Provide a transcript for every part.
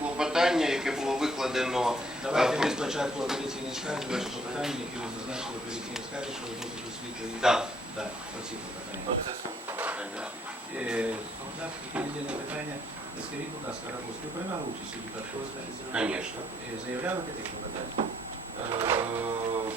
клопотання, яке було викладено. Давайте е, ми спочатку апеляційні скарги, ваші клопотання, які ви зазначили апеляційні скарги, що ви допит освіти. Так. Так, оці клопотання. Оце саме клопотання. Е, єдине питання. Скажіть, будь ласка, Рабус, ви приймали участь у першого станції? Звісно. Заявляли таке клопотання? Е,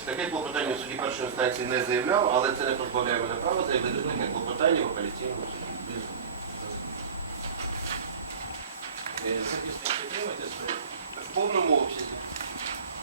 Таке клопотання в суді першої інстанції не заявляв, але це не позбавляє мене права заявити таке клопотання в апеляційному суді. Е, підтримуєте своє? В повному обсязі.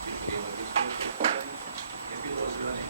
Підтримуєте своє клопотання? Я підозрюваний.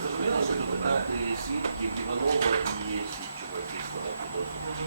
Зрозуміло, що клопотання? свідків Іванова і слідчого якийсь підозрюваного.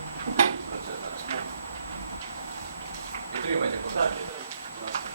Про це зараз мова. Підтримайте клопотання. Будь ласка.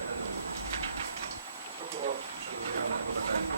Е, Прокурор, що заявляв на клопотання.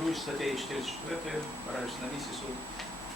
Керуючи статтею 44, параграф на місці суд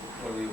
ухвалив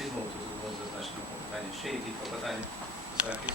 відмовити задоволення зазначеного клопотання. Ще які клопотання захист?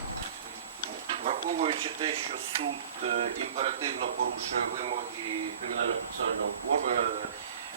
Враховуючи те, що суд е, імперативно порушує вимоги кримінально-процесуального кор-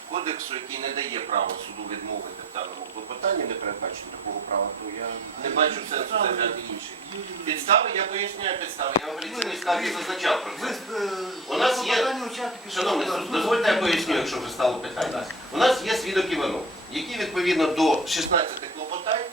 кодексу, який не дає права суду відмовити в даному клопотанні, не передбачено такого права, то я не бачу сенсу заявляти інших. Підстави, я поясняю підстави. Я в апеляційній скаргі зазначав про це. е, У нас є- Шановний суд, дозвольте я поясню, якщо вже стало питання. У нас є свідок Іванов, який відповідно до 16 клопотань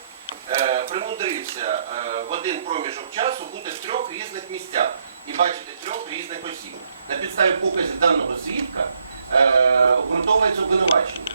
е, примудрився е, в один проміжок часу бути в трьох різних місцях і бачити трьох різних осіб. На підставі показів даного свідка е, обґрунтовується обвинувачення.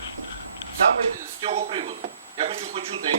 Саме з цього приводу. Я хочу почути,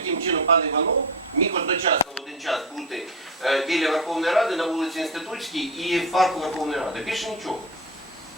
пан Іванов міг одночасно в один час бути е, біля Верховної Ради на вулиці Інститутській і в парку Верховної Ради. Більше нічого.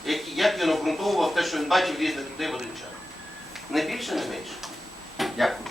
Як, як він обґрунтовував те, що він бачив різних людей в один час. Не більше, не менше. Дякую.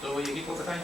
То які клопотання?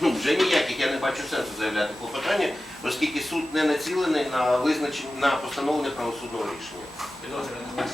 Ну, вже ніяких я не бачу сенсу заявляти клопотання, оскільки суд не націлений на визначення на постановлення правосудного рішення. Підозрюваний у вас?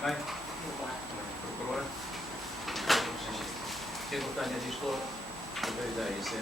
Немає? Прокурор? Ці дійшло, доповідається.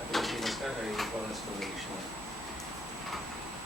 Апеляційна скарга і ухвалене судове рішення.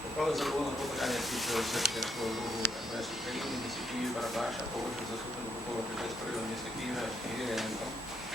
Ухвали закону про питання слідчого Закарського ругу МВС України, місті Києві, Барабаша, погоджує заступник прокурора Прикольського району міста Києва Ігоренко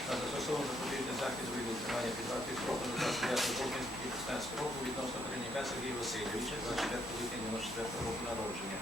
та застосовано запобіжний захід з тримання під вартою строку до 29 жовтня 2015 року відносно Корніка Сергія Васильовича, 24 липня 94 року народження.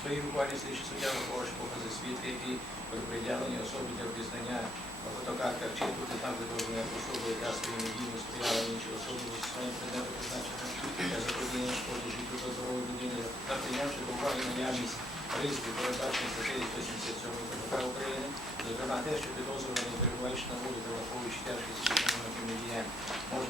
Своїй ухвалі слідчий суддя враховуючи покази свідки, які при пред'явленні особи для впізнання по фотокартках тут і там видовження особи, яка своїми діями сприяла іншій особі у застосуванні предмету призначеного для заподіяння шкоди життю та здоров'ю людини та прийнявши до уваги наявність ризиків, передбачених статтею 177 КПК України, зокрема те, що підозрюваний перебуваючи на волі та враховуючи тяжкість чинного діянь, може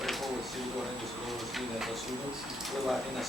переховуватися від органів досудового розслідування та суду, впливати на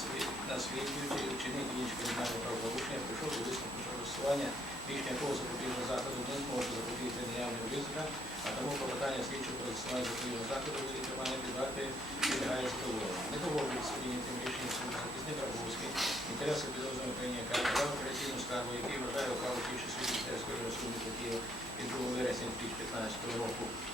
на свідків чи вчинити інші кримінальні правопорушення, прийшов до висновку що застосування більш якого запобіжного заходу не зможе запобігти наявним ризикам, а тому попитання слідчого про застосування запобіжного заходу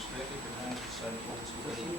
4 Кримінального процесуального кодексу України.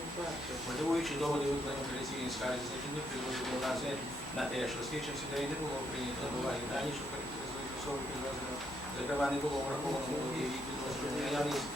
Мотивуючи доводи викладені апеляційній скарзі західних підрозділів доказує на те, що слідчим сюди не було прийнято до уваги дані, що характеризують особу підрозділу, зокрема не було враховано молоді її підрозділу, наявність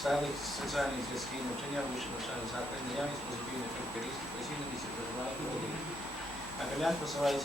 сталих соціальних зв'язків, навчання вищих навчальних закладів, наявність позитивних характеристик, постійно місці проживання молоді. Апелянт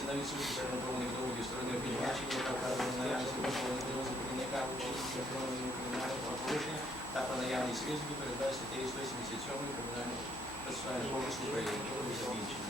на відсутність арматованих доводів сторони обвинувачення, яка вказана на наявність врахованих підрозділів, яка участь в кримінального порушення, та про наявність ризиків передбачити статтею 177 кримінального процесуального кодексу України. Доводи закінчені.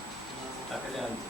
Апелянт е,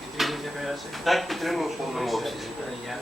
підтримує апеляцію? Так підтримую в повному обсязі. Я. Е,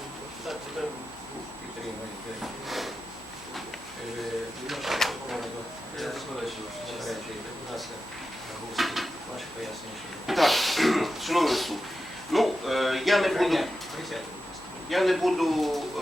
відносно. Будь ласка, Гурський, ваше пояснення. Так, шановний суд. Ну, е, я не буду. Присядьте. Я не буду е,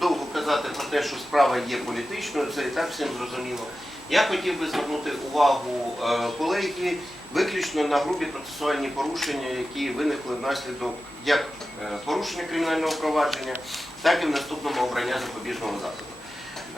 довго казати. про те, що справа є політичною, це і так всім зрозуміло. Я хотів би звернути увагу е, колеги виключно на грубі процесуальні порушення, які виникли внаслідок як е, порушення кримінального провадження, так і в наступному обрання запобіжного заходу.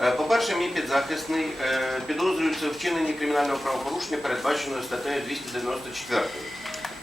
Е, По-перше, мій підзахисний е, підозрюється в вчиненні кримінального правопорушення, передбаченого статтею 294.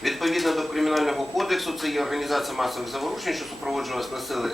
Відповідно до Кримінального кодексу, це є організація масових заворушень, що супроводжувалась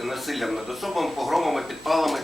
насиллям над особами, погромами, підпалами,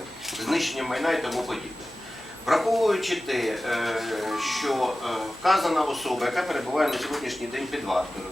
знищенням майна і тому подібне. Враховуючи те, е, що е, вказана особа, яка перебуває на сьогоднішній день під вартою,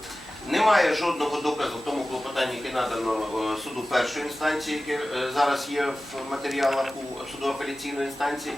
не має жодного доказу в тому клопотанні, яке надано е, суду першої інстанції, яке зараз є в матеріалах у суду апеляційної інстанції,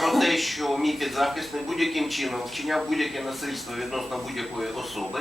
про те, що мій підзахисний будь-яким чином вчиняв будь-яке насильство відносно будь-якої особи,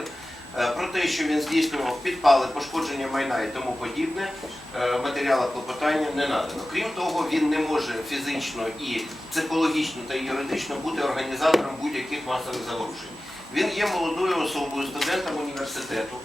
про те, що він здійснював підпали, пошкодження майна і тому подібне, матеріала клопотання не надано. Крім того, він не може фізично і психологічно та юридично бути організатором будь-яких масових заворушень. Він є молодою особою, студентом університету,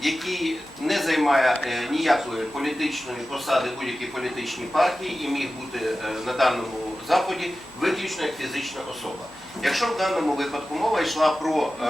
який не займає е, ніякої політичної посади будь-якій політичній партії і міг бути е, на даному заході виключно як фізична особа. Якщо в даному випадку мова йшла про е,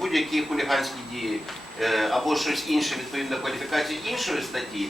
будь-які хуліганські дії або щось інше відповідно кваліфікації іншої статті,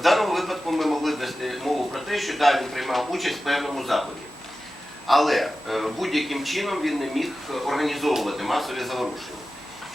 в даному випадку ми могли вести мову про те, що да, він приймав участь в певному заході. Але будь-яким чином він не міг організовувати масові заворушення.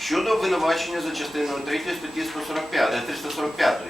Щодо обвинувачення за частиною 3 статті 145, е, 345,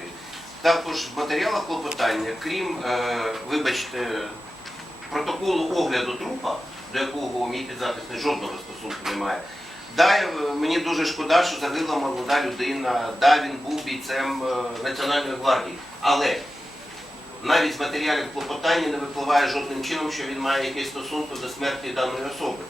також в матеріалах клопотання, крім, е, вибачте, протоколу огляду трупа, до якого мій підзахисний жодного стосунку не має, Да, е, мені дуже шкода, що загинула молода людина, да, він був бійцем е, Національної гвардії. Але навіть з матеріалів клопотання не випливає жодним чином, що він має якийсь стосунок до смерті даної особи.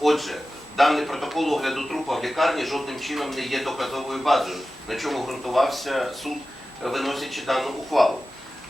Отже, даний протокол огляду трупа в лікарні жодним чином не є доказовою базою, на чому ґрунтувався суд, виносячи дану ухвалу.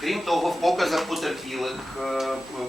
Крім того, в показах потерпілих е,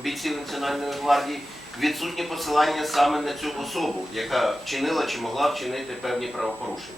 бійців Національної гвардії відсутнє посилання саме на цю особу, яка вчинила чи могла вчинити певні правопорушення.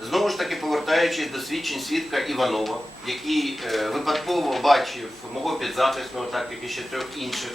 Знову ж таки, повертаючись до свідчень свідка Іванова, який е, випадково бачив мого підзахисного, так як і ще трьох інших,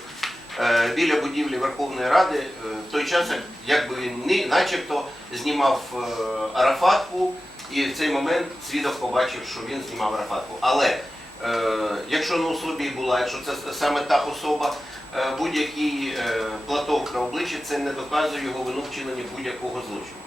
біля будівлі Верховної Ради, е, в той час, якби він начебто знімав е, арафатку, і в цей момент свідок побачив, що він знімав арафатку. Але е, якщо на особі була, якщо це саме та особа, е, будь-який е, платок на обличчі, це не доказує його вину вчинення будь-якого злочину.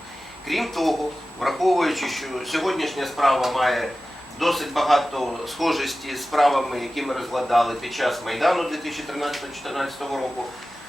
Крім того, враховуючи, що сьогоднішня справа має досить багато схожості з справами, які ми розглядали під час Майдану 2013-2014 року,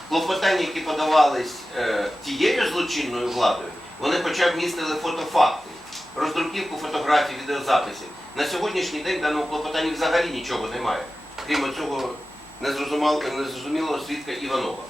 клопотання, які подавались е, тією злочинною владою, вони хоча б містили фотофакти, роздруківку фотографій, відеозаписів. На сьогоднішній день в даному клопотанні взагалі нічого немає, крім цього незрозумілого, свідка Іванова.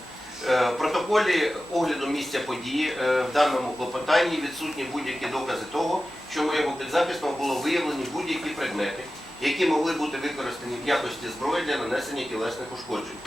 Е, В протоколі огляду місця події е, в даному клопотанні відсутні будь-які докази того, що моєго підзахисного було виявлені будь-які предмети, які могли бути використані в якості зброї для нанесення тілесних ушкоджень.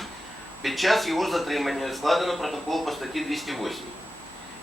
Під час його затримання складено протокол по статті 208.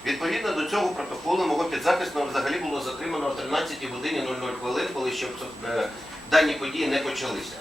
Відповідно до цього протоколу мого підзахисного взагалі було затримано о 13 годині 00 хвилин, коли ще е, дані події не почалися.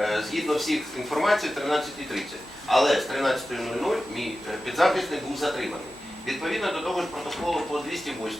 Е, Згідно всіх інформацій, 13.30. Але з 13.00 мій е, підзахисник був затриманий. Відповідно до того ж протоколу по 208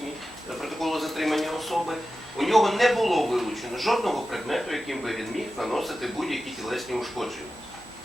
е, протоколу затримання особи, у нього не було вилучено жодного предмету, яким би він міг наносити будь-які тілесні ушкодження.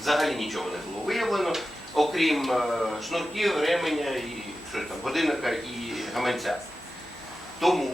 Взагалі нічого не було виявлено, окрім шнурків, ременя і що там, годинника і гаманця. Тому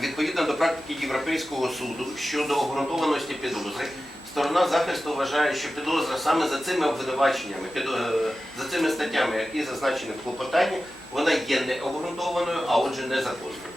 Відповідно до практики Європейського суду щодо обґрунтованості підозри, сторона захисту вважає, що підозра саме за цими обвинуваченнями, підо- е, за цими статтями, які зазначені в клопотанні, вона є необґрунтованою, а отже незаконною.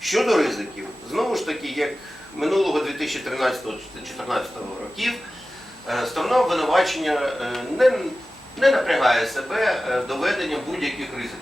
Щодо ризиків, знову ж таки, як минулого 2013-2014 років, е, сторона обвинувачення е, не, не напрягає себе доведенням будь-яких ризиків.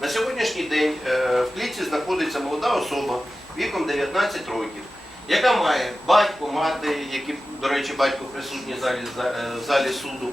На сьогоднішній день в клітці знаходиться молода особа віком 19 років, яка має батько, мати, які, до речі, батько присутній в залі, е, в залі суду.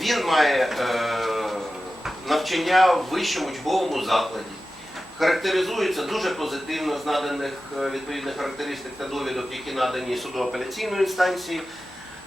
Він має е, навчання в вищому учбовому закладі. Характеризується дуже позитивно з наданих е, відповідних характеристик та довідок, які надані суду апеляційної інстанції.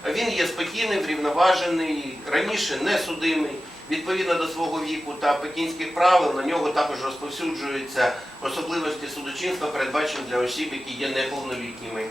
Він є спокійним, врівноважений, раніше не судимий. Відповідно до свого віку та пекінських правил на нього також розповсюджуються особливості судочинства, передбачені для осіб, які є неповнолітніми.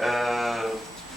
Е,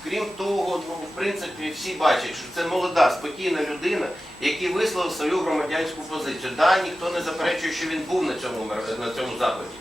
Крім того, ну, в принципі, всі бачать, що це молода, спокійна людина, який висловив свою громадянську позицію. Да, ніхто не заперечує, що він був на цьому, на цьому заході.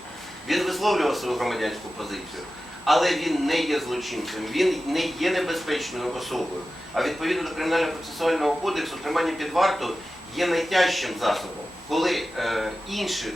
Він висловлював свою громадянську позицію, але він не є злочинцем, він не є небезпечною особою. А відповідно до кримінально-процесуального кодексу тримання під вартою є найтяжчим засобом, коли е, інших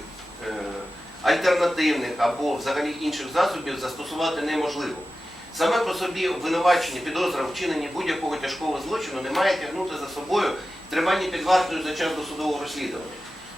е, альтернативних або взагалі інших засобів застосувати неможливо. Саме по собі обвинувачення, підозра вчиненні будь-якого тяжкого злочину не має тягнути за собою тримання під вартою за час досудового розслідування.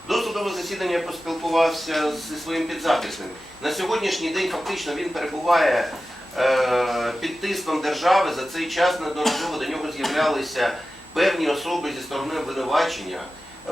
До судового засідання я поспілкувався зі своїм підзахисним. На сьогоднішній день фактично він перебуває е, під тиском держави. За цей час неодноразово до нього з'являлися певні особи зі сторони обвинувачення,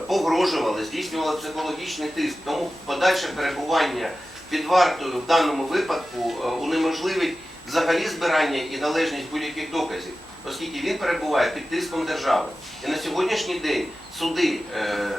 погрожували, здійснювали психологічний тиск. Тому подальше перебування під вартою в даному випадку е, унеможливить взагалі збирання і належність будь-яких доказів, оскільки він перебуває під тиском держави. І на сьогоднішній день суди, е,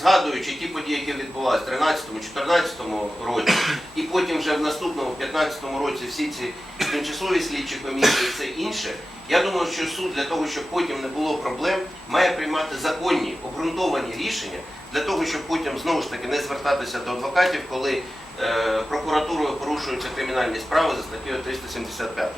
згадуючи ті події, які відбувалися в 13-14 році, і потім вже в наступному, в 15-му році, всі ці тимчасові слідчі комісії, і все інше, я думаю, що суд для того, щоб потім не було проблем, має приймати законні, обґрунтовані рішення для того, щоб потім знову ж таки не звертатися до адвокатів, коли е, прокуратурою порушуються кримінальні справи за статтею 375.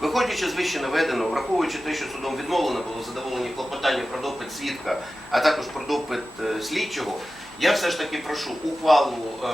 Виходячи з вище наведеного, враховуючи те, що судом відмовлено було задоволені клопотання про допит свідка, а також про допит е, слідчого, я все ж таки прошу ухвалу е,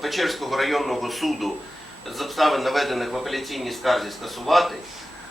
Печерського районного суду з обставин наведених в апеляційній скарзі скасувати.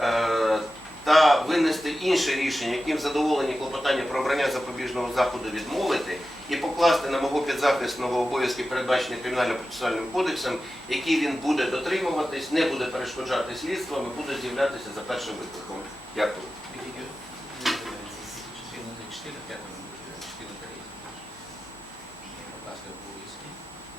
Е, та винести інше рішення, яким задоволені клопотання про обрання запобіжного заходу відмовити і покласти на мого підзахисного обов'язки, передбачені кримінально-процесуальним кодексом, які він буде дотримуватись, не буде перешкоджати слідствам і буде з'являтися за першим викликом. Дякую.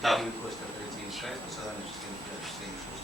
Так. Які ви просите операційну скарг, посилання частини 5, частини 6,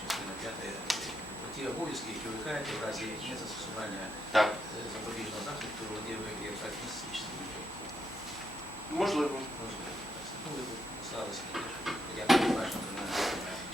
частина 5. Ті обов'язки, які виникають в разі незастосування е, запобіжного заходу, вони ви є в частині 5. можливо. Можливо. Ну, ви на дякую.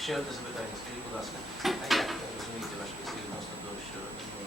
Ще одне запитання. Скажіть, будь ласка, а як е, розумієте ваше вислів відносно того, що ну,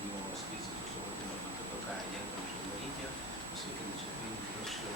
мінімум слід застосовувати норму КПК як там літня, оскільки на цьому він що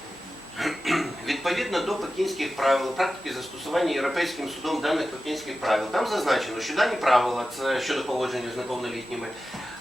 Відповідно до пекінських правил, практики застосування Європейським судом даних пекінських правил, там зазначено, що дані правила, це щодо поводження з неповнолітніми,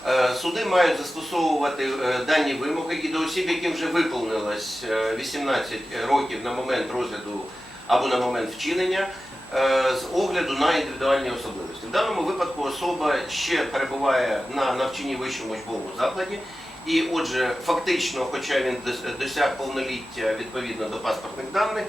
е, суди мають застосовувати е, дані вимоги і до осіб, яким вже виповнилось е, 18 років на момент розгляду або на момент вчинення, е, з огляду на індивідуальні особливості. В даному випадку особа ще перебуває на навчанні вищому учбовому закладі. І отже, фактично, хоча він дос- досяг повноліття відповідно до паспортних даних,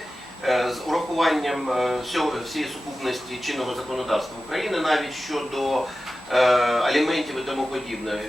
е, з урахуванням е, всієї сукупності чинного законодавства України, навіть щодо е, аліментів і тому подібне,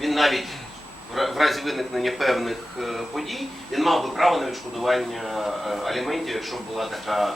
він навіть в разі виникнення певних подій, він мав би право на відшкодування аліментів, якщо була така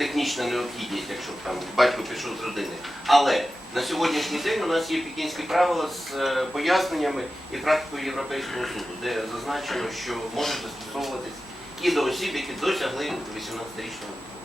технічна необхідність, якщо б там батько пішов з родини. Але на сьогоднішній день у нас є пекінські правила з е, поясненнями і практикою Європейського суду, де зазначено, що можуть застосовуватись і до осіб, які досягли 18-річного віку.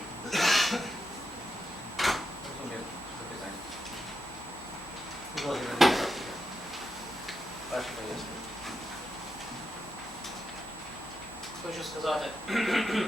Хочу сказати,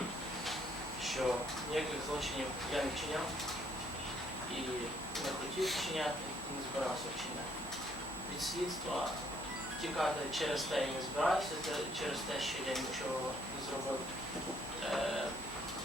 що ніяких злочинів я не вчиняв і не хотів вчиняти, і не збирався вчиняти. Від слідства втікати через те і не збираюся, через те, що я нічого не зробив. Е,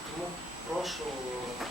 тому прошу е,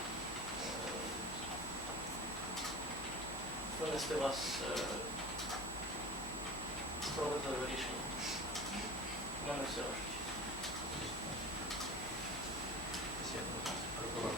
винести вас е, справедливе рішення. У мене все ваше. Прокурор.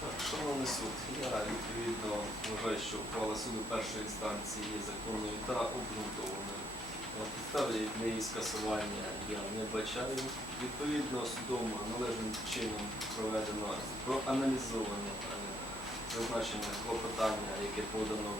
Так, Шановний суд, я відповідно вважаю, що ухвала суду першої інстанції є законною та обґрунтованою. На неї скасування я не бачаю. Відповідно, судом належним чином проведено, проаналізовано е, зазначене клопотання, яке подано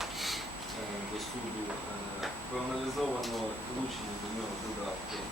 до суду. Е, Проаналізовано долучені до нього додатки, е,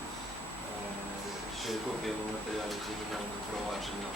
що є копіями матеріалів кримінального провадження,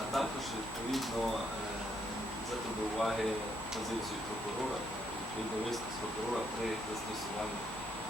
а також відповідно е, взяти до уваги позицію прокурора, відповідно висновок прокурора при застосуванні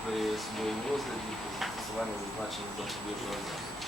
при судовому розгляді при застосуванні зазначених запобіжного заходу.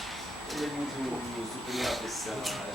Я буду зупинятися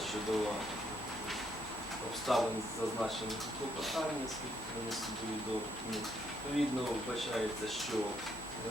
щодо обставин, зазначених у клопотанні, оскільки вони судові до ну, відповідно вбачається, що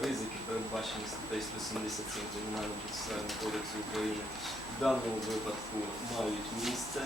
ризики, передбачені статтею 177 Кримінального процесуального кодексу України, в даному випадку мають місце,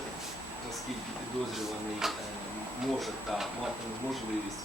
оскільки підозрюваний е, може та матиме можливість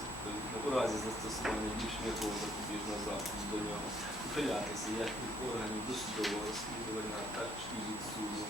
у разі застосування більш м'якого запобіжного заходу до нього ухилятися як від органів досудового розслідування, а також і від суду.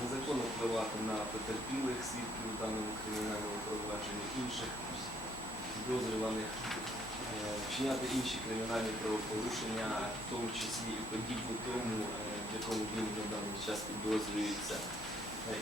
Незаконно впливати на потерпілих свідків у даному кримінальному провадженні, інших підозрюваних, е, вчиняти інші кримінальні правопорушення, в тому числі і подібні тому, е, в якому він на даний час підозрюється,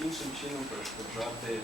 іншим чином перешкоджати е,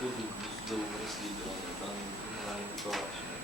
ходу досудового розслідування даного провадженні.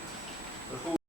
Враховуючи